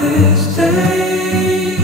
this day.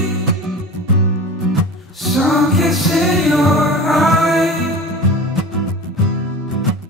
Some kiss in your eye.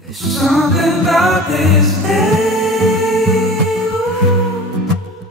There's something about this day.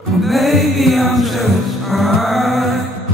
Or maybe I'm just high,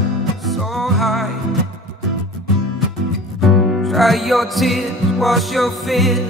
so high. Dry your tears, wash your fears,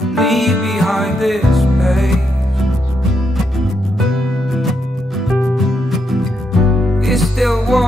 leave behind this place.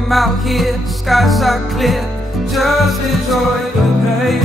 Warm out here, skies are clear. Just enjoy the pace.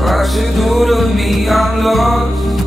What you do to me, I'm lost,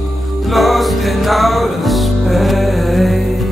lost in outer space.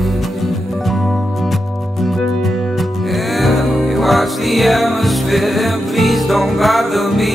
Yeah, we watch the atmosphere, and please don't bother me.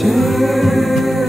Yeah,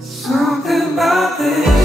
something about this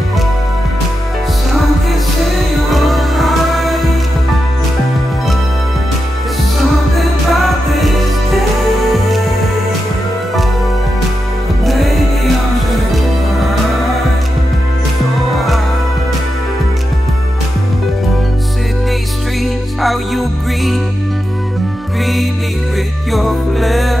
leave me with your glare.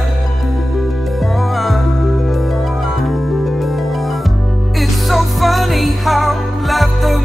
It's so funny how laughter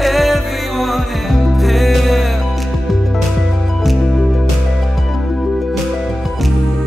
everyone in.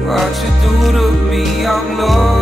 What you do to me, I'm lost.